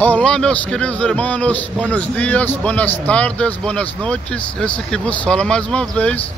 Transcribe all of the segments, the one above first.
Olá meus queridos irmãos, buenos dias, buenas tardes, buenas noites. Esse que vos fala mais uma vez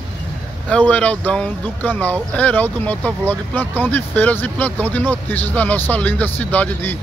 é o Heraldão do canal Heraldo Motovlog, plantão de feiras e plantão de notícias da nossa linda cidade de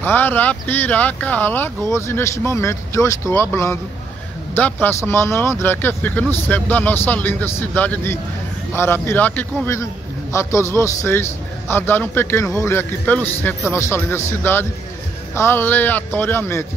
Arapiraca, Alagoas. E neste momento eu estou hablando da Praça Manuel André, que fica no centro da nossa linda cidade de Arapiraca. E convido a todos vocês a dar um pequeno rolê aqui pelo centro da nossa linda cidade, aleatoriamente.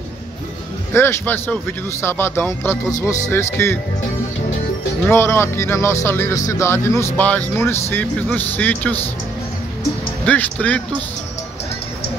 Este vai ser o vídeo do sabadão para todos vocês que moram aqui na nossa linda cidade, nos bairros, municípios, nos sítios, distritos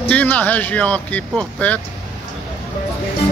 e na região aqui por perto,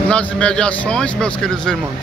nas imediações, meus queridos irmãos.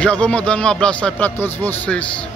Já vou mandando um abraço aí para todos vocês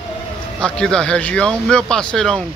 aqui da região. Meu parceirão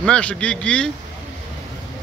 Mestre Guigui,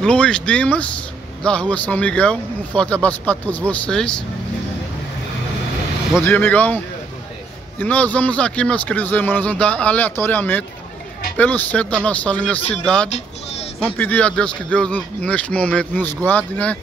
Luiz Dimas, da rua São Miguel. Um forte abraço para todos vocês. Bom dia, amigão. E nós vamos aqui, meus queridos irmãos, andar aleatoriamente pelo centro da nossa linda cidade. Vamos pedir a Deus que Deus, neste momento, nos guarde, né?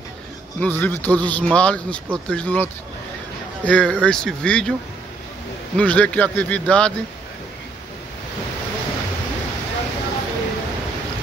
Nos livre de todos os males, nos proteja durante eh, esse vídeo. Nos dê criatividade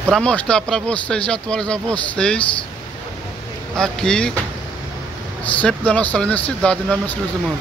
para mostrar para vocês e atualizar vocês aqui sempre da nossa cidade, né meus queridos irmãos?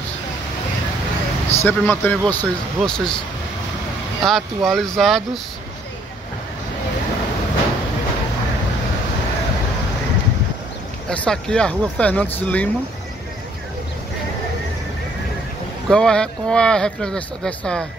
Sempre mantendo vocês, vocês atualizados. Essa aqui é a rua Fernandes Lima. Qual é, qual é a referência dessa, dessa,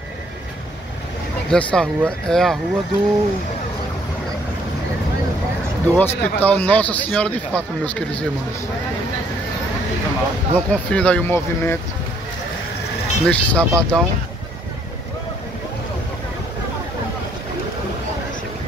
dessa rua? É a rua do do Hospital Nossa Senhora de Fátima, meus queridos irmãos. Vão conferindo aí o movimento neste sabadão.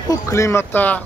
O clima está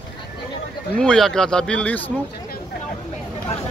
muito agradabilíssimo.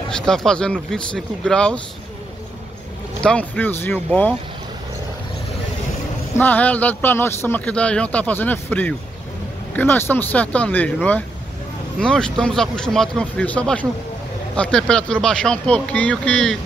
Está fazendo 25 graus. Está um friozinho bom. Na realidade, para nós que estamos aqui da região, está fazendo é frio. Porque nós estamos sertanejos, não é? Não estamos acostumados com frio. Só baixa a temperatura baixar um pouquinho que,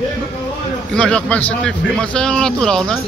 que nós já começamos a sentir frio. Mas é o natural, né?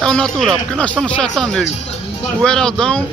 É o natural, porque nós estamos sertanejos. O Heraldão,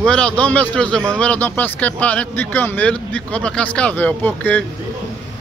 o Heraldão, meus queridos irmãos, o Heraldão parece que é parente de camelo de cobra cascavel, porque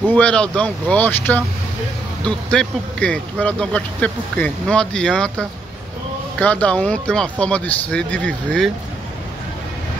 o Heraldão gosta do tempo quente. O Heraldão gosta do tempo quente. Não adianta. Cada um tem uma forma de ser, de viver.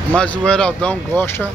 Mas o Heraldão gosta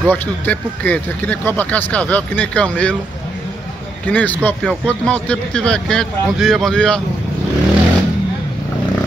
Gosto do tempo quente. É que nem cobra cascavel, que nem camelo, que nem escorpião. Quanto mais o tempo tiver quente, bom dia, bom dia.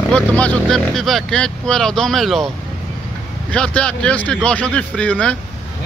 Quanto mais o tempo tiver quente, pro Heraldão melhor. Já tem aqueles que gostam de frio, né?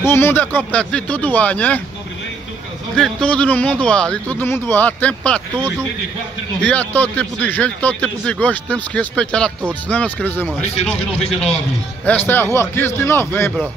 O mundo é completo, de tudo há, né? De tudo no mundo há, de tudo no mundo há, tempo para tudo. E a todo tipo de gente, todo tipo de gosto, temos que respeitar a todos, né, meus queridos irmãos? Esta é a rua 15 de novembro,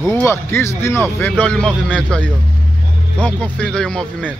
Rua 15 de novembro, olha o movimento aí, ó. Vamos conferindo aí o movimento.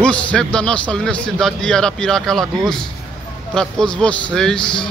O centro da nossa linda cidade de Arapiraca, Alagoas. Para todos vocês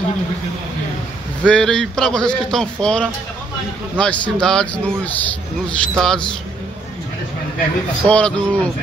verem, para vocês que estão fora, nas cidades, nos, nos estados, fora do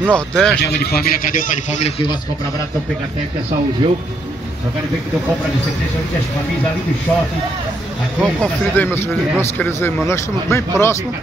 Nordeste. Cadê o pai de família? Cadê o pai de família que gosta de comprar barato? Então pega até pessoal, viu? Eu quero ver que tu compra de principalmente as famílias ali do shopping. Vamos conferir aí, meus, queridos, meus queridos irmãos. Nós estamos bem próximos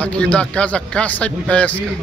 aqui da Casa Caça e Pesca.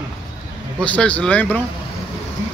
Vocês lembram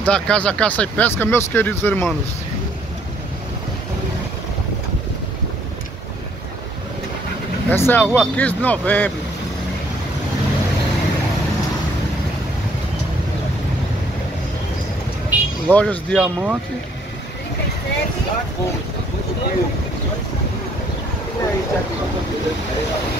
da Casa Caça e Pesca, meus queridos irmãos? Essa é a rua 15 de novembro. Lojas Diamante.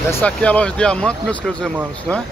Essa aqui é a loja Diamante, meus queridos irmãos, né?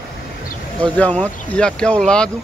Loja Diamante. E aqui ao lado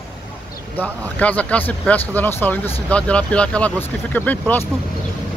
da Casa Caça e Pesca da nossa linda cidade de Arapiraca, Alagoas, que fica bem próximo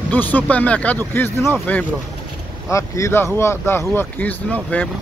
do supermercado 15 de novembro. Aqui da rua, da rua 15 de novembro.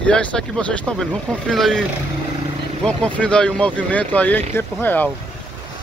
E é isso aqui que vocês estão vendo. Vão conferindo aí, vão conferindo aí o movimento aí em tempo real.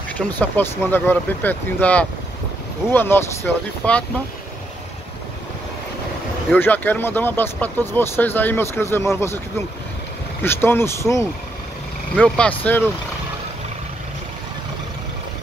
Estamos se aproximando agora bem pertinho da Rua Nossa Senhora de Fátima. Eu já quero mandar um abraço para todos vocês aí, meus queridos irmãos, vocês que, que estão no sul, meu parceiro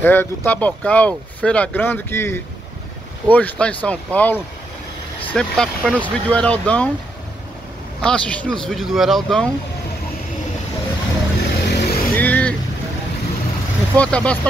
é, do Tabocal, Feira Grande, que hoje está em São Paulo, sempre está acompanhando os vídeos do Heraldão, assistindo os vídeos do Heraldão. E um forte abraço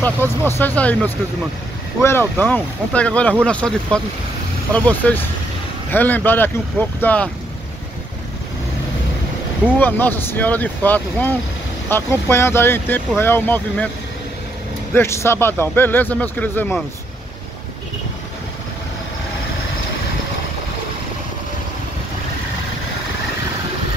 para todos vocês aí, meus queridos irmãos. O Heraldão, vamos pegar agora a Rua Nacional de Foto para vocês relembrarem aqui um pouco da Rua Nossa Senhora de Fato. Vão acompanhando aí em tempo real o movimento deste sabadão. Beleza, meus queridos irmãos?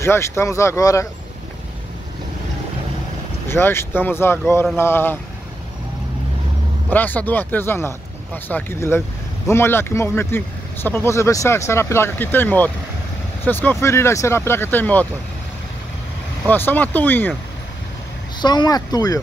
Já estamos agora Já estamos agora na Praça do Artesanato. Vamos passar aqui de leve. Vamos olhar aqui o movimentinho, só para você ver se a Serapiraca aqui tem moto. Vocês conferiram aí se a Serapiraca tem moto. Ó, só uma tuinha. Só uma tuia.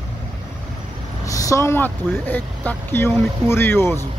Só uma tuia. Eita, que homem curioso.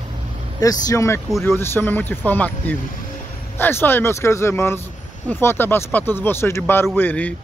Esse homem é curioso, esse homem é muito informativo. É isso aí, meus queridos irmãos. Um forte abraço para todos vocês de Barueri,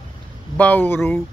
Bauru,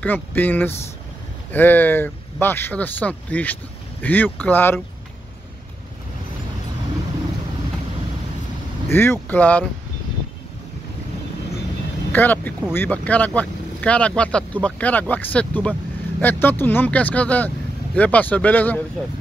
Campinas, é, Baixada Santista. Rio Claro, Rio Claro, Carapicuíba, Caragua, Caraguatatuba, Caraguaxetuba. É tanto nome que é escada. E aí, parceiro, beleza?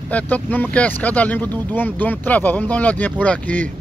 É tanto nome que é escada da língua do, do, homem, do homem travar. Vamos dar uma olhadinha por aqui.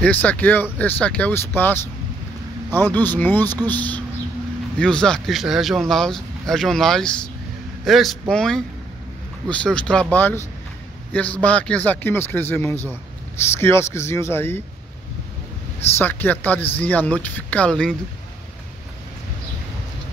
Esse aqui, é, esse aqui é o espaço onde os músicos e os artistas regionais, regionais expõe os seus trabalhos. E essas barraquinhas aqui, meus queridos irmãos, ó. Esses quiosquezinhos aí. Isso aqui é tardezinha, a noite fica lindo.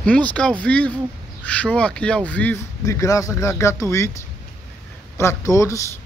Música ao vivo, show aqui ao vivo, de graça, gratuito, para todos.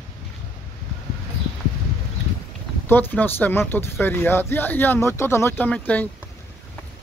Todo final de semana, todo feriado. E aí a noite, toda noite também tem.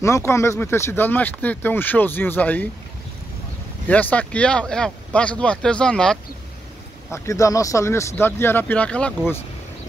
Não com a mesma intensidade, mas tem, tem uns showzinhos aí. E essa aqui é a, é a Praça do Artesanato, aqui da nossa linda cidade de Arapiraca, Lagoas.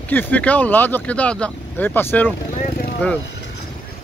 Que fica ao lado aqui da... da... Ei, parceiro.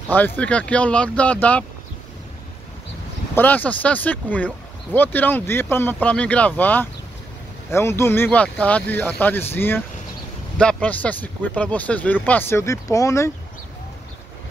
Aí fica aqui ao lado da, da Praça César Cunha. Vou tirar um dia para mim gravar. É um domingo à tarde, à tardezinha, da Praça César Cunha, para vocês verem o passeio de pônei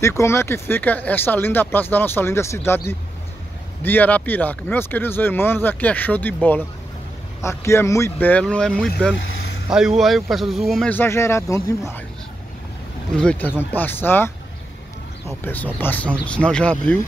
e como é que fica essa linda praça da nossa linda cidade de Arapiraca. Meus queridos irmãos, aqui é show de bola. Aqui é muito belo, é muito belo. Aí, aí o pessoal diz, o homem é exageradão demais. Aproveitar, vamos passar. Olha o pessoal passando, o sinal já abriu.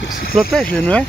Tem que se proteger, não é?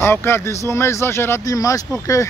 Aí o cara diz, o homem é exagerado demais porque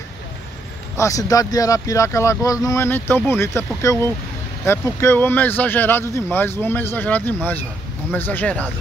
a cidade de Arapiraca, Lagoas não é nem tão bonita. É porque o, é porque o homem é exagerado demais. O homem é exagerado demais. O homem é exagerado.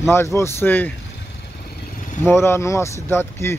Mas você morar numa cidade que,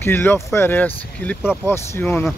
que lhe oferece, que lhe proporciona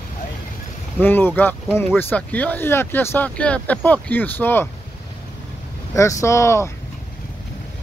um lugar como esse aqui, e aqui essa aqui é, é pouquinho só. É só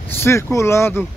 circulando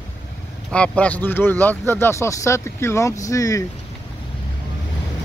a praça dos dois lados, dá só 7 quilômetros e.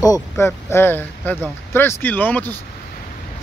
Oh, é, é, perdão, 3 quilômetros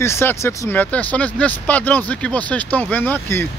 e 700 metros. É só nesse, nesse padrãozinho que vocês estão vendo aqui.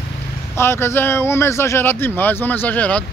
Ah, quer dizer, o homem é exagerado demais, o homem é exagerado.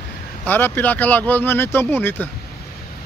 A Arapiraca Lagoa não é nem tão bonita.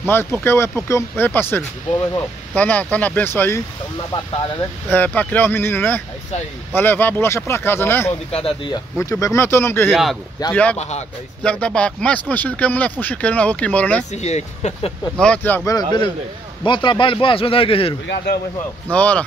Mas porque é porque eu. Ei, parceiro. De boa, meu irmão. Tá na, tá na benção aí. Estamos na batalha, né? É, pra criar os meninos, né? É isso aí. Pra levar a bolacha pra casa, né? De cada dia. Muito bem. Como é o teu nome, guerreiro? Tiago. Tiago, Tiago da barraca. É Tiago da Barraca. Mais conhecido que a mulher fuxiqueira na rua que mora, né? Desse jeito. Não, Tiago, beleza, Valeu, beleza. Bom trabalho, boas vendas aí, guerreiro. Obrigadão, meu irmão. Na hora.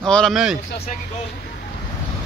Na hora. Você gol, viu?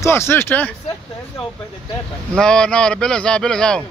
Tu assiste, é? Com certeza eu vou perder tempo, pai. Na hora, na hora. Beleza, beleza.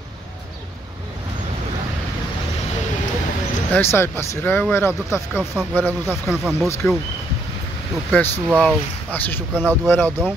É isso aí, parceiro. É, O Heraldo tá ficando, fam- o Heraldo tá ficando famoso que o, o pessoal assiste o canal do Heraldão.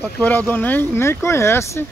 Só que o Heraldão nem, nem conhece.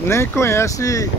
Nem conhece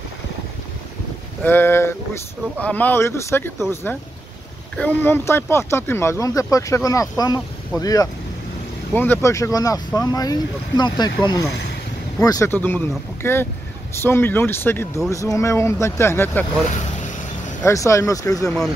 é, os- a maioria dos seguidores, né? Porque o homem tá importante demais. O homem depois que chegou na fama, podia. O homem depois chegou na fama aí não tem como não. Conhecer todo mundo não. Porque São um milhão de seguidores. O homem é o homem da internet agora. É isso aí, meus queridos irmãos.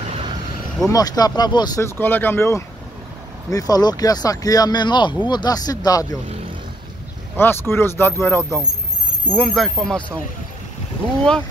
Vou mostrar pra vocês, o colega meu me falou que essa aqui é a menor rua da cidade, ó. Olha as curiosidades do Heraldão. O homem da informação. Rua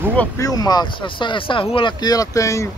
Rua Pio Matos. Essa, essa rua aqui, ela tem...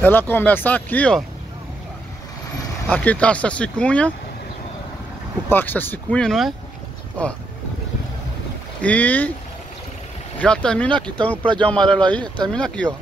Ela começa aqui, ó. Aqui tá a Cecicunha. O Parque Cecicunha, não é? Ó. E já termina aqui. Então o prédio amarelo aí, termina aqui, ó.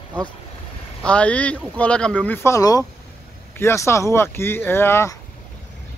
Aí o colega meu me falou que essa rua aqui é a,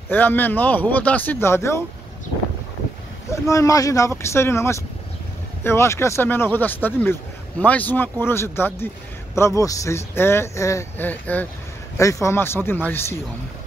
é a menor rua da cidade. Eu, eu não imaginava que seria não, mas eu acho que essa é a menor rua da cidade mesmo. Mais uma curiosidade para vocês. É, é, é, é, é informação demais esse homem.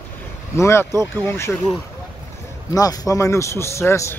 Não é à toa que o homem chegou na fama e no sucesso.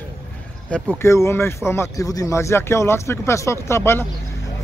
É porque o homem é informativo demais. E aqui ao lado fica o pessoal que trabalha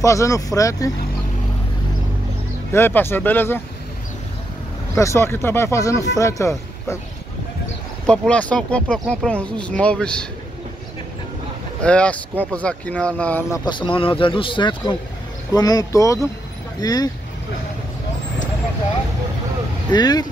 fazendo frete. E aí, parceiro, beleza? O pessoal aqui trabalha fazendo frete, ó. A população compra, compra os móveis é, as compras aqui na, na, na Praça Manuel do Centro como, como um todo e, e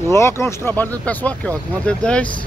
locam os trabalhos do pessoal aqui, ó. Uma D10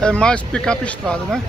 é mais picape estrada, né?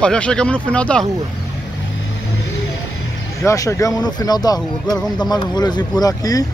Ó, já chegamos no final da rua. Já chegamos no final da rua. Agora vamos dar mais um rolezinho por aqui.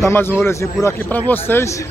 dar mais um rolezinho por aqui para vocês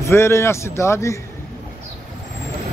verem a cidade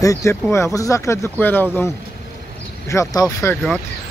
em tempo real. Vocês acreditam que o Heraldão já está ofegante?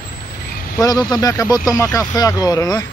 O Heraldão também acabou de tomar café agora, né?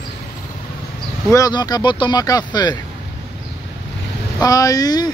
O Heraldão acabou de tomar café. Aí,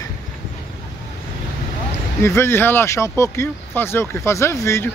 em vez de relaxar um pouquinho, fazer o que? Fazer vídeo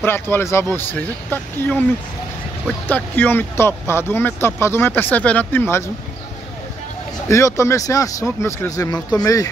para atualizar vocês. Eita que homem, eita que homem topado. O homem é topado, o homem é perseverante demais. Viu? E eu tô meio sem assunto, meus queridos irmãos. Tô meio,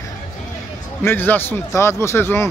desassuntado. Vocês vão,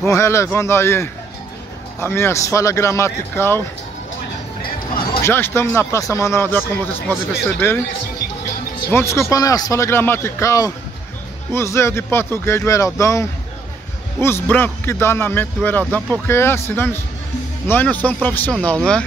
vão relevando aí as minhas falhas gramatical. Já estamos na Praça Manuel como vocês podem perceberem. Vão desculpando as falhas gramatical, os erros de português do Heraldão, os brancos que dá na mente do Heraldão, porque é assim, nós, nós não somos profissional, não é?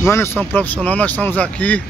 Nós não somos profissional, nós estamos aqui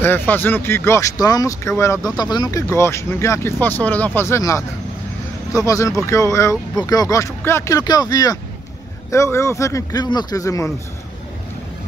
é, fazendo o que gostamos, que o Heradão está fazendo o que gosta. Ninguém aqui força o Heradão fazer nada. Estou fazendo porque eu, eu, porque eu gosto, porque é aquilo que eu via. Eu, eu fico incrível, meus queridos irmãos.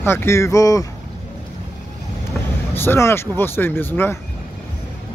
Aqui vou ser honesto com vocês mesmo, né?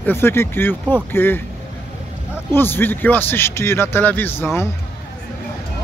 Eu fico incrível porque os vídeos que eu assisti na televisão,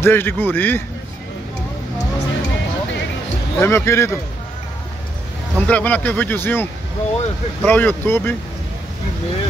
desde guri. É meu querido, estamos gravando aqui um videozinho para o YouTube.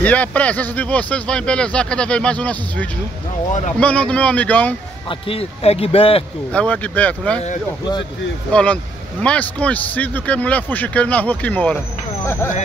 E a presença de vocês vai embelezar cada vez mais os nossos vídeos. Viu? Na hora. Como é o nome do meu amigão? Aqui, Egberto. É o Egberto, né? É, Orlando. Orlando. Mais conhecido do que mulher fuxiqueira na rua que mora.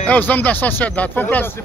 É os homens da sociedade. Foi um prazer,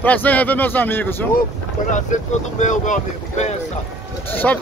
prazer em rever meus amigos, viu? Prazer todo meu, meu amigo. Pensa. Só,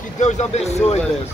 Que Deus abençoe.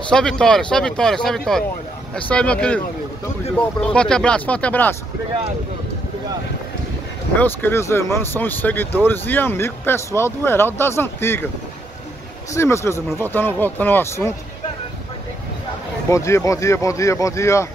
só vitória, só vitória, só vitória. É isso aí, meu querido. Tudo de bom pra você. Forte abraço, forte abraço. Obrigado. Obrigado. Meus queridos irmãos, são os seguidores e amigos pessoal do Heraldo das Antigas. Sim, meus queridos irmãos, voltando, voltando ao assunto. Bom dia, bom dia, bom dia, bom dia.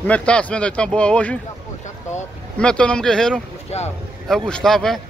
Como é que tá as vendas aí? Tão boa hoje? Tá top. Como é teu nome, guerreiro? Gustavo. É o Gustavo, é?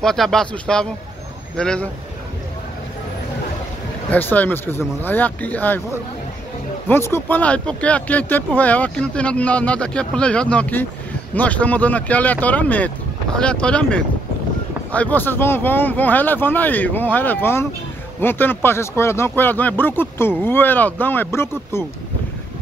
Forte abraço, Gustavo. Beleza? É isso aí, meus queridos irmãos. Aí aqui, aí, vão desculpando aí, porque aqui é em tempo real, aqui não tem nada, nada, nada aqui é planejado não. Aqui nós estamos andando aqui aleatoriamente. Aleatoriamente. Aí vocês vão, vão, vão relevando aí, vão relevando, vão tendo paciência com o Heraldão, o Heraldão é brucutu. O Heraldão é brucutu.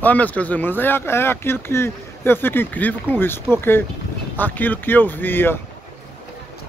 Olha, meus queridos irmãos, é, é aquilo que eu fico incrível com isso, porque aquilo que eu via,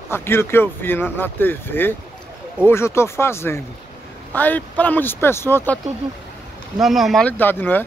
aquilo que eu vi na, na TV, hoje eu estou fazendo. Aí, para muitas pessoas, está tudo na normalidade, não é?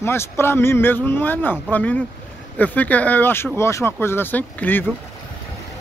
Mas para mim mesmo não é não. Para mim, eu, fico, eu, acho, eu acho uma coisa dessa incrível.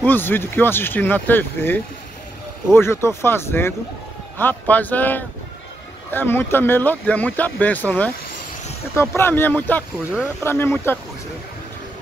Os vídeos que eu assisti na TV, hoje eu estou fazendo. Rapaz, é, é muita melodia, é muita bênção, não é? Então, para mim é muita coisa. Para mim é muita coisa.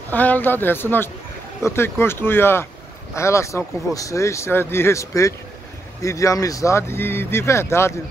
a realidade é essa. Nós, eu tenho que construir a, a relação com vocês é de respeito e de amizade e de verdade.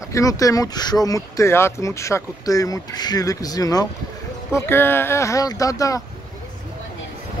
Aqui não tem muito show, muito teatro, muito chacoteio, muito chiliquezinho não. Porque é a realidade da,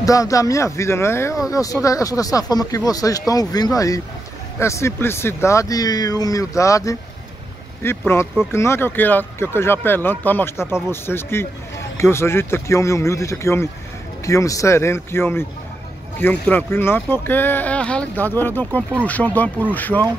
da, da minha vida, né? Eu, eu, sou de, eu sou dessa forma que vocês estão ouvindo aí. É simplicidade e humildade e pronto. Porque não é que eu queira que eu esteja apelando para mostrar para vocês que, que eu sou gente aqui, homem humilde, que homem, que homem sereno, que homem, que homem tranquilo, não, é porque é a realidade. Eu era de por o chão, dorme por o chão.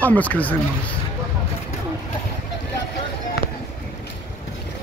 Ah, meus queridos irmãos.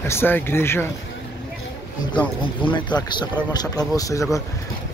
Essa é a igreja então, vamos, entrar aqui só para mostrar para vocês agora,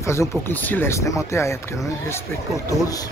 fazer um pouquinho de silêncio, né? Manter a época, né? Respeito por todos.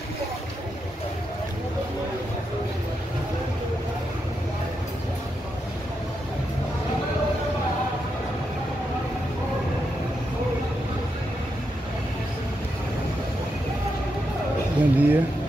Bom dia.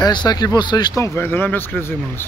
Essa é que vocês estão vendo, né, meus queridos irmãos?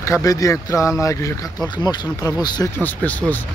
Acabei de entrar na igreja católica mostrando para vocês, tem umas pessoas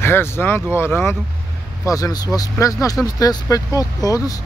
rezando, orando, fazendo suas preces. Nós temos que ter respeito por todos,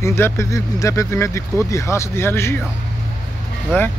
independentemente de cor, de raça, de religião. Né?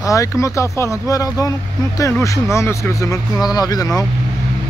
Aí, como eu estava falando, o Heraldão não, não tem luxo não, meus queridos irmãos, com nada na vida não.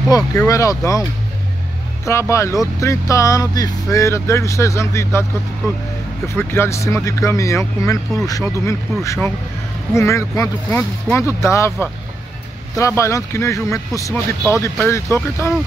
Porque o Heraldão trabalhou 30 anos de feira, desde os 6 anos de idade que eu, eu fui criado em cima de caminhão, comendo por chão, dormindo por chão, comendo quando, quando, quando dava, trabalhando que nem jumento por cima de pau de pedra de toca. Então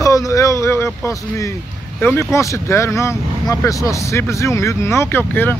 eu, eu, eu, eu posso me. Eu me considero não, uma pessoa simples e humilde, não que eu queira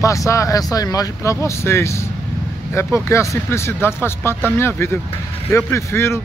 passar essa imagem para vocês. É porque a simplicidade faz parte da minha vida. Eu prefiro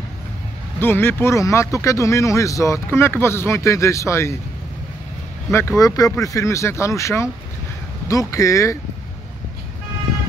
dormir por um mato do que dormir num resort. Como é que vocês vão entender isso aí? Como é que eu, eu prefiro me sentar no chão do que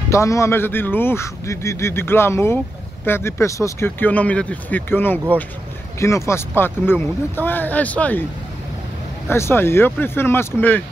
estar tá numa mesa de luxo, de, de, de, de glamour, perto de pessoas que, que eu não me identifico, que eu não gosto, que não faz parte do meu mundo. Então é, é isso aí. É isso aí. Eu prefiro mais comer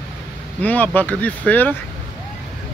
numa banca de feira,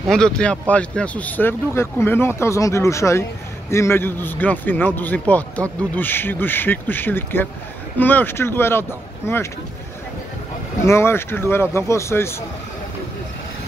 onde eu tenho a paz tenho sossego, do que comer num hotelzão de luxo aí, em meio dos granfinão, dos importantes, do, do, do chique, do chiliquento. Não é o estilo do Heraldão. Não é o estilo. Não é o estilo do Heraldão. Vocês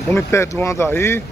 Vão me perdoando aí.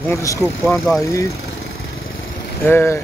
Vão desculpando aí. É,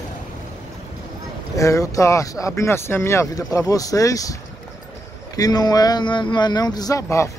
é, eu tá abrindo assim a minha vida para vocês. Que não é, não é, não é nem um desabafo.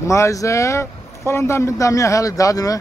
Mas é falando da, da minha realidade, não é?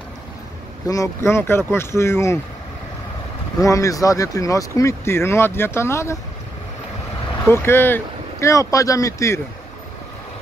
Eu não, eu não quero construir um, uma amizade entre nós com mentira. Não adianta nada. Porque quem é o pai da mentira?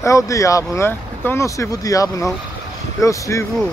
É o diabo, né? Então eu não sirvo o diabo não eu sirvo.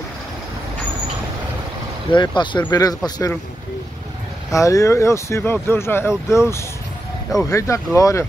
E aí, parceiro, beleza, parceiro? Aí eu, eu sirvo é o Deus, é o Deus, é o Rei da Glória,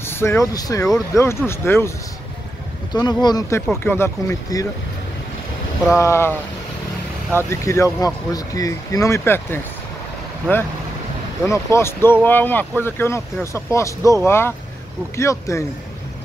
Senhor do Senhor, Deus dos deuses. Então não vou, não tem por que andar com mentira para adquirir alguma coisa que, que não me pertence, né? Eu não posso doar uma coisa que eu não tenho, eu só posso doar o que eu tenho.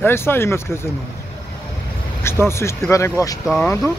É isso aí, meus queridos irmãos. Então, se estiverem gostando,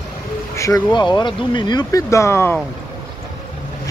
chegou a hora do menino pidão.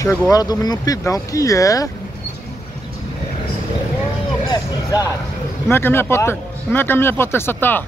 Chegou a hora do menino pidão, que é. Como é que a minha, potência, como é que a minha potência tá?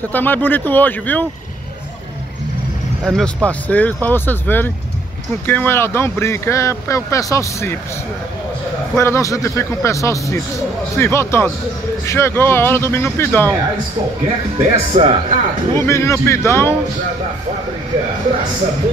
Você tá mais bonito hoje, viu? É meus parceiros, para vocês verem com quem o Heraldão brinca. É, é o pessoal simples. O Heraldão se identifica com o pessoal simples. Sim, voltando. Chegou a hora do menino pidão. O menino pidão.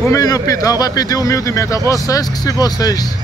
O menino pidão vai pedir humildemente a vocês que se vocês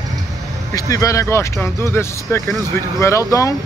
estiverem gostando desses pequenos vídeos do Heraldão,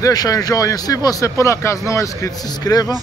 deixa aí um joinha. Se você por acaso não é inscrito, se inscreva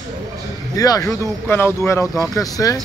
e ajuda o canal do Heraldão a crescer.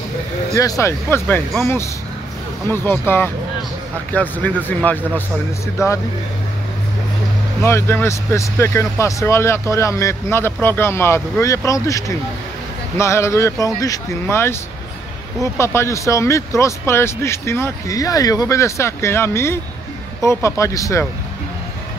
E é isso aí. Pois bem, vamos Vamos voltar aqui às lindas imagens da nossa linda cidade. nós demos esse, esse pequeno passeio aleatoriamente, nada programado. Eu ia para um destino. Na realidade, eu ia para um destino, mas o Papai do Céu me trouxe para esse destino aqui. E aí, eu vou obedecer a quem? A mim ou o Papai do Céu?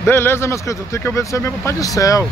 Beleza, meus queridos, eu tenho que obedecer ao meu Papai do Céu,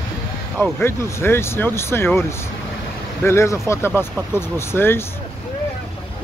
ao Rei dos Reis, Senhor dos Senhores. Beleza, um forte abraço para todos vocês.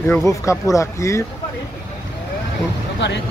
Eu vou ficar por aqui.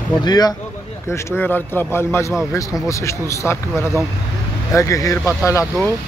Bom dia. Que eu estou em horário de trabalho mais uma vez, como vocês todos sabem, que o vereador é guerreiro, batalhador.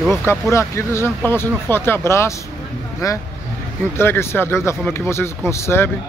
Eu vou ficar por aqui desejando para vocês um forte abraço, né? Entreguem-se a Deus da forma que vocês o concebem.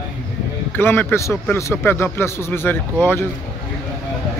Clamem pelo seu perdão, pelas suas misericórdias.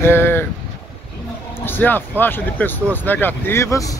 É, se afaste de pessoas negativas.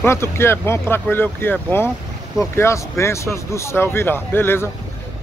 Quanto que é bom para colher o que é bom, porque as bênçãos do céu virá. Beleza?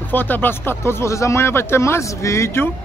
Um forte abraço para todos vocês. Amanhã vai ter mais vídeo.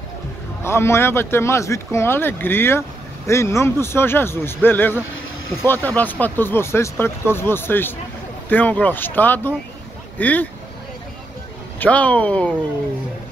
Amanhã vai ter mais vídeo com alegria. Em nome do Senhor Jesus. Beleza? Um forte abraço para todos vocês. Espero que todos vocês tenham gostado e tchau!